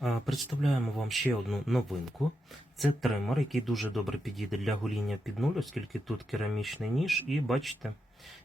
Представляємо вам ще одну новинку. Це тример, який дуже добре підійде для гоління під нуль, оскільки тут керамічний ніж. І бачите,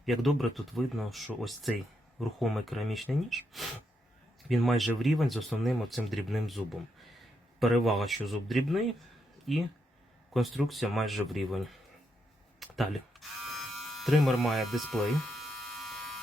як добре тут видно, що ось цей рухомий керамічний ніж, він майже в рівень з основним оцим дрібним зубом. Перевага, що зуб дрібний, і конструкція майже в рівень. Далі. Тример має дисплей.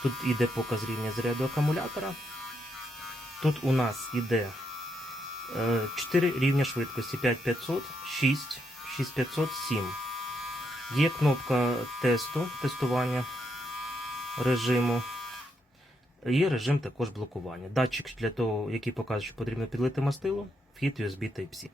Тут іде показ рівня заряду акумулятора. Тут у нас іде 4 рівня швидкості 5500, 6, 6500, 7. Є кнопка тесту, тестування режиму. Є режим також блокування. Датчик для того, який показує, що потрібно підлити мастило, вхід USB Type-C.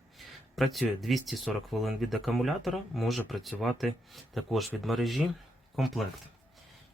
Працює 240 хвилин від акумулятора, може працювати також від мережі. Комплект.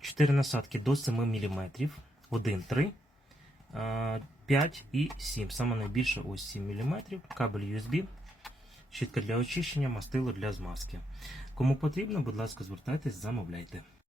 4 насадки до 7 мм. 1, 3, 5 і 7. Саме найбільше ось 7 мм. Кабель USB, щітка для очищення, мастило для змазки. Кому потрібно, будь ласка, звертайтесь, замовляйте.